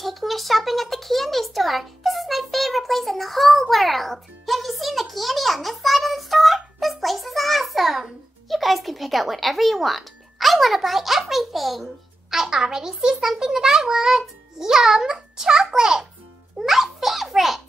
taking us shopping at the candy store. This is my favorite place in the whole world. Have you seen the candy on this side of the store? This place is awesome. You guys can pick out whatever you want. I want to buy everything. I already see something that I want. Yum! Chocolate! My favorite!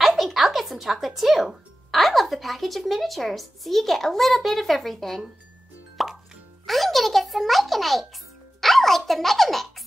I think I'll get some chocolate too. I love the package of miniatures, so you get a little bit of everything. I'm gonna get some Mike and Ike's. I like the Mega Mix.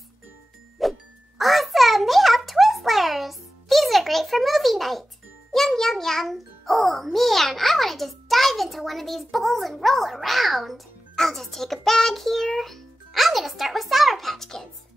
Awesome! They have Twizzlers. These are great for movie night. Yum, yum, yum. Oh man, I want to just dive into one of these bowls and roll around. I'll just take a bag here. I'm gonna start with Sour Patch Kids.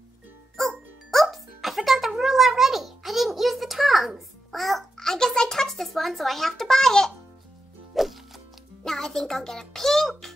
Oh, oops, I forgot the rule already. I didn't use the tongs. Well, I guess I touched this one, so I have to buy it. Now I think I'll get a pink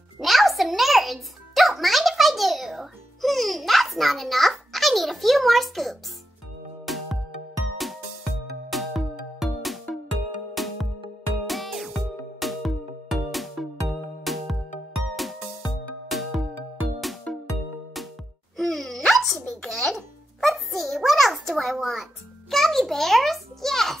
should be good. Let's see, what else do I want? Gummy bears? Yes.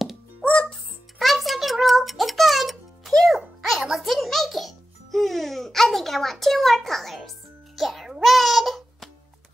Whoops, five second rule is good. Phew, I almost didn't make it. Hmm, I think I want two more colors. Get a red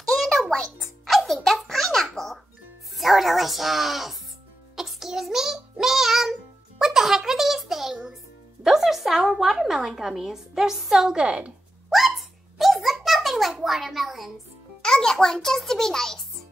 and a white. I think that's pineapple. So delicious. Excuse me, ma'am. What the heck are these things? Those are sour watermelon gummies. They're so good. What? These look nothing like watermelons. I'll get one just to be nice.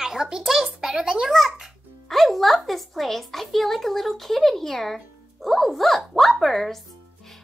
I hope you taste better than you look. I love this place. I feel like a little kid in here. Ooh, look, Whoppers.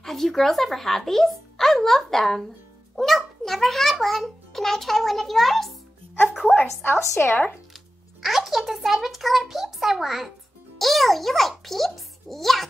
Have you girls ever had these? I love them. Nope, never had one. Can I try one of yours? Of course, I'll share. I can't decide which color peeps I want. Ew, you like peeps? Yuck.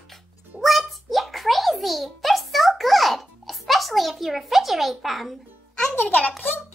What? You're crazy. They're so good, especially if you refrigerate them. I'm gonna get a pink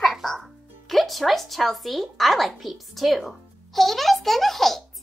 purple. Good choice, Chelsea. I like peeps too. Haters gonna hate.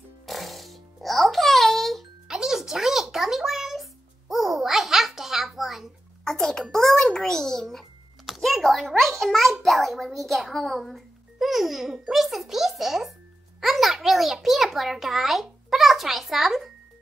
Okay. Are these giant gummy worms? Ooh, I have to have one. I'll take a blue and green. You're going right in my belly when we get home. Hmm, Reese's Pieces? I'm not really a peanut butter guy, but I'll try some.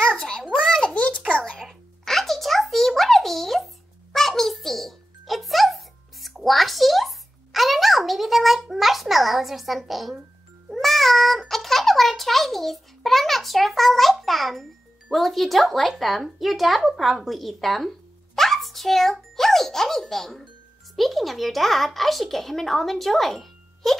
I'll try one of each color. Auntie Chelsea, what are these? Let me see. It says squashies? I don't know, maybe they're like marshmallows or something. Mom, I kind of want to try these, but I'm not sure if I'll like them. Well, if you don't like them, your dad will probably eat them. That's true. He'll eat anything. Speaking of your dad, I should get him an almond joy. He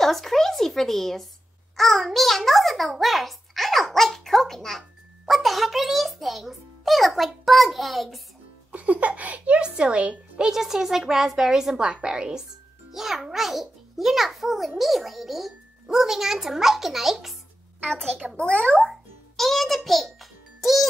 goes crazy for these. Oh man, those are the worst. I don't like coconut. What the heck are these things? They look like bug eggs. You're silly. They just taste like raspberries and blackberries. Yeah, right. You're not fooling me, lady. Moving on to Mike and Ike's. I'll take a blue and a pink.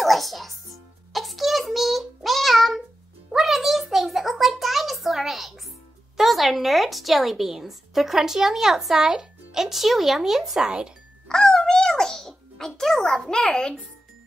Delicious. Excuse me, ma'am. What are these things that look like dinosaur eggs? Those are Nerds jelly beans. They're crunchy on the outside and chewy on the inside. Oh, really? I do love nerds.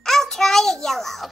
I'll try a yellow.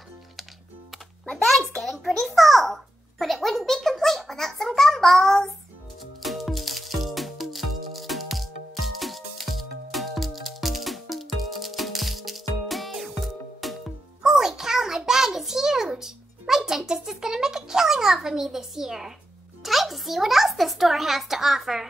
My bag's getting pretty full, but it wouldn't be complete without some gumballs. Dentist is gonna make a killing off of me this year. Time to see what else this store has to offer.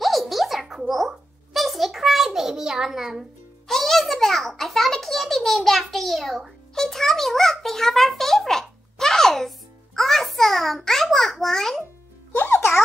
Hey, these are cool. They say Crybaby on them. Hey, Isabel, I found a candy named after you. Hey, Tommy, look, they have our favorite, Pez. Awesome, I want one. Here you go.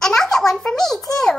And I'll get one for me, too.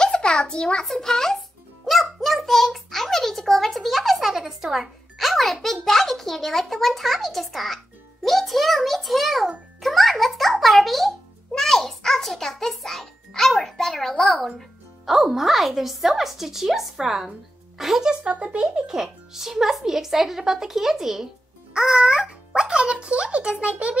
Isabel, do you want some Pez? Nope, no thanks. I'm ready to go over to the other side of the store. I want a big bag of candy like the one Tommy just got. Me too, me too. Come on, let's go, Barbie. Nice, I'll check out this side. I work better alone. Oh my, there's so much to choose from. I just felt the baby kick. She must be excited about the candy. Aw, what kind of candy does my baby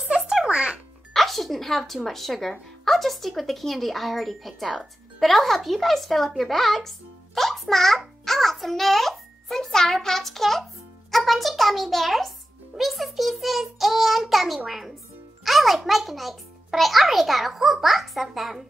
sister want? I shouldn't have too much sugar. I'll just stick with the candy I already picked out. But I'll help you guys fill up your bags. Thanks, Mom. I want some Nerds, some Sour Patch Kids, a bunch of gummy bears, Reese's Pieces, and gummy worms. I like Mike and Ike's, but I already got a whole box of them.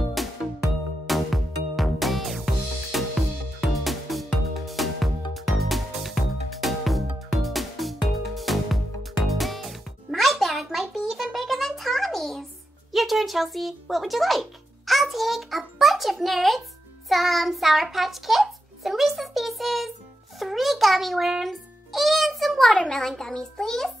might be even bigger than Tommy's. Your turn, Chelsea. What would you like? I'll take a bunch of nerds, some Sour Patch Kids, some Reese's Pieces, three gummy worms, and some watermelon gummies, please.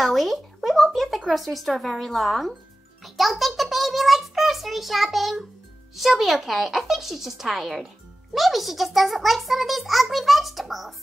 Zoey. We won't be at the grocery store very long. I don't think the baby likes grocery shopping. She'll be okay. I think she's just tired. Maybe she just doesn't like some of these ugly vegetables.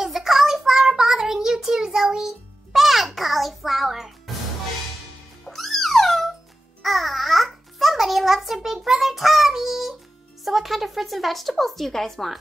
Is the cauliflower bothering you too, Zoey? Bad cauliflower. Aw, somebody loves her big brother Tommy. So what kind of fruits and vegetables do you guys want?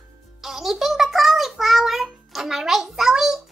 Anything but cauliflower. Am I right, Zoey?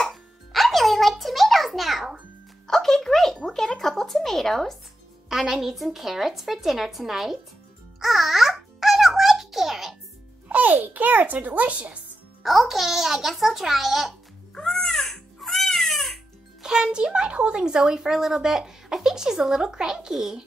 I really like tomatoes now. Okay, great. We'll get a couple tomatoes. And I need some carrots for dinner tonight. Aw, I don't like carrots. Hey, carrots are delicious. Okay, I guess I'll try it. Ken, do you mind holding Zoey for a little bit? I think she's a little cranky.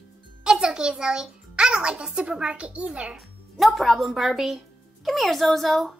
It's okay, Zoey. I don't like the supermarket either. No problem, Barbie. Come here, Zozo.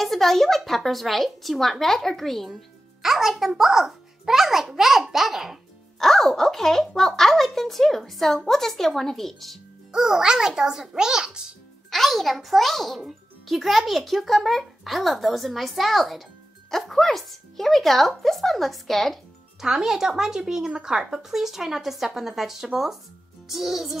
Isabel, you like peppers, right? Do you want red or green? I like them both, but I like red better. Oh, okay. Well, I like them too, so we'll just get one of each. Ooh, I like those with ranch. I eat them plain. Can you grab me a cucumber? I love those in my salad. Of course. Here we go. This one looks good. Tommy, I don't mind you being in the cart, but please try not to step on the vegetables. Jeez, you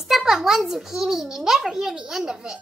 step on one zucchini and you never hear the end of it.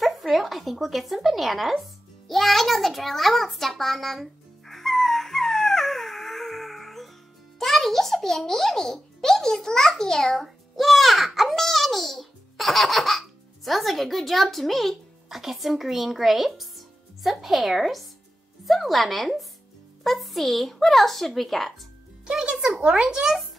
For fruit, I think we'll get some bananas. Yeah, I know the drill. I won't step on them. Daddy, you should be a nanny. Babies love you. Yeah, a manny. Sounds like a good job to me. I'll get some green grapes, some pears, some lemons. Let's see, what else should we get? Can we get some oranges?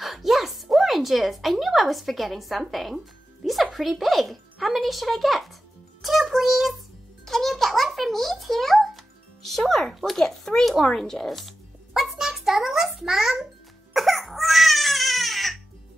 Yes, oranges. I knew I was forgetting something. These are pretty big. How many should I get? Two, please. Can you get one for me, too? Sure, we'll get three oranges. What's next on the list, Mom?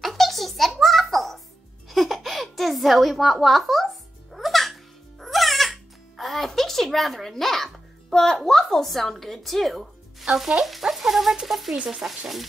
I think she said waffles. Does Zoey want waffles? I think she'd rather a nap, but waffles sound good too. Okay, let's head over to the freezer section.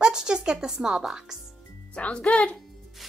Let's just get the small box. Sounds good.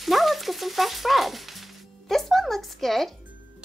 Now let's get some fresh bread. This one looks good.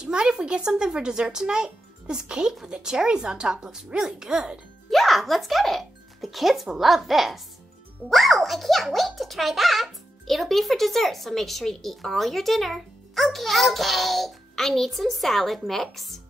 Do you mind if we get something for dessert tonight? This cake with the cherries on top looks really good. Yeah, let's get it. The kids will love this. Whoa, I can't wait to try that. It'll be for dessert, so make sure you eat all your dinner. Okay. Okay. I need some salad mix.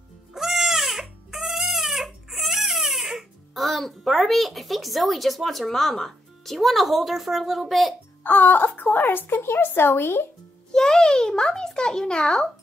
Um, Barbie, I think Zoey just wants her mama. Do you want to hold her for a little bit? Aw, of course. Come here, Zoey. Yay, Mommy's got you now.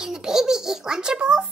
Can the baby eat Lunchables?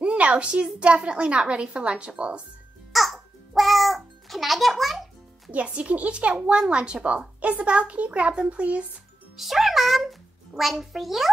No, she's definitely not ready for Lunchables. Oh, well, can I get one? Yes, you can each get one Lunchable. Isabel, can you grab them, please? Sure, Mom. One for you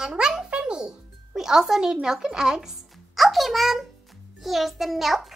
and one for me. We also need milk and eggs. Okay, Mom. Here's the milk.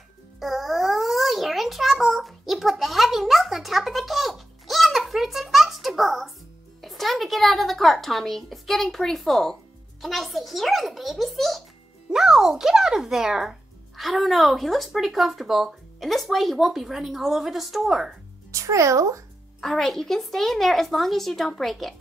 Ooh, you're in trouble. You put the heavy milk on top of the cake and the fruits and vegetables. It's time to get out of the cart, Tommy. It's getting pretty full. Can I sit here in the baby seat? No, get out of there. I don't know. He looks pretty comfortable. And this way he won't be running all over the store. True. All right, you can stay in there as long as you don't break it.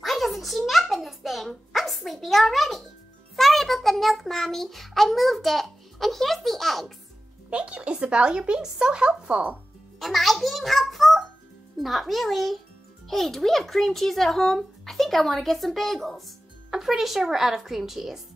Why doesn't she nap in this thing? I'm sleepy already. Sorry about the milk, Mommy. I moved it. And here's the eggs. Thank you, Isabel. You're being so helpful. Am I being helpful? Not really. Hey, do we have cream cheese at home? I think I want to get some bagels. I'm pretty sure we're out of cream cheese.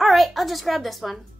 All right, I'll just grab this one.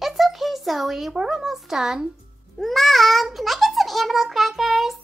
It's okay, Zoey. We're almost done. Mom, can I get some animal crackers?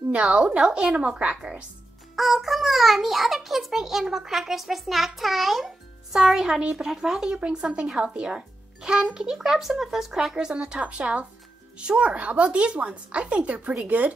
No, no animal crackers. Oh, come on. The other kids bring animal crackers for snack time. Sorry, honey, but I'd rather you bring something healthier. Ken, can you grab some of those crackers on the top shelf? Sure, how about these ones? I think they're pretty good.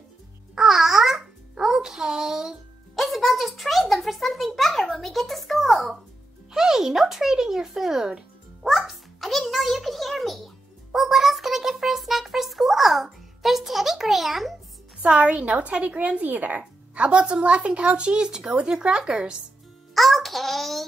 Aw, okay. Isabel, just trade them for something better when we get to school. Hey, no trading your food. Whoops, I didn't know you could hear me. Well, what else can I get for a snack for school? There's Teddy Grahams. Sorry, no Teddy Grahams either. How about some Laughing Cow cheese to go with your crackers? Okay.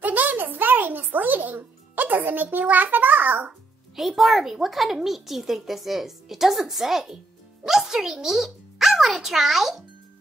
The name is very misleading. It doesn't make me laugh at all. Hey, Barbie, what kind of meat do you think this is? It doesn't say. Mystery meat? I want to try.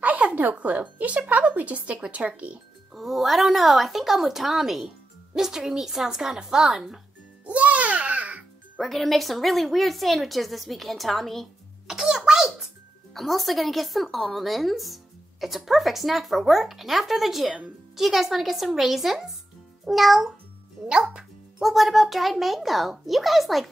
I have no clue. You should probably just stick with turkey. Ooh, I don't know. I think I'm with Tommy. Mystery meat sounds kind of fun. Yeah. We're gonna make some really weird sandwiches this weekend, Tommy. I can't wait. I'm also gonna get some almonds. It's a perfect snack for work and after the gym. Do you guys want to get some raisins? No. Nope. Well, what about dried mango? You guys like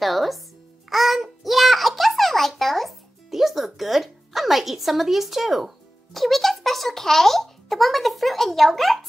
those? Um, yeah, I guess I like those. These look good. I might eat some of these too. Can we get Special K? The one with the fruit and yogurt?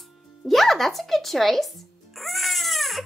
Yeah, that's a good choice.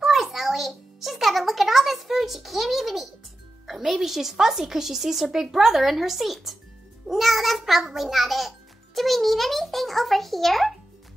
Poor Zoey. She's got to look at all this food she can't even eat. Or maybe she's fussy because she sees her big brother in her seat. No, that's probably not it. Do we need anything over here?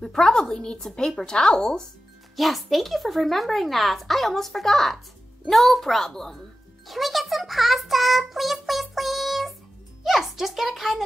We probably need some paper towels. Yes, thank you for remembering that. I almost forgot. No problem. Can we get some pasta? Please, please, please?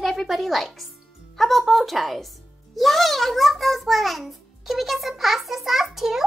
Everybody likes. How about bow ties? Yay, I love those ones. Can we get some pasta sauce too?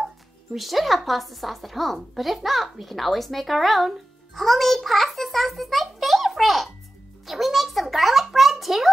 We should have pasta sauce at home, but if not, we can always make our own. Homemade pasta sauce is my favorite. Can we make some garlic bread too?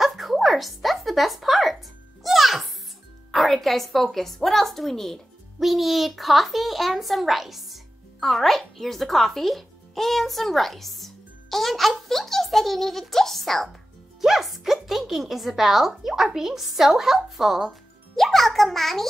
Of course, that's the best part. Yes! All right, guys, focus. What else do we need? We need coffee and some rice. All right, here's the coffee and some rice. And I think you said you needed dish soap. Yes, good thinking, Isabel. You are being so helpful. You're welcome, Mommy.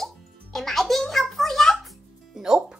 Am I being helpful yet? Nope.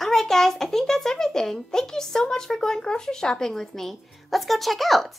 All right, guys, I think that's everything. Thank you so much for going grocery shopping with me. Let's go check out.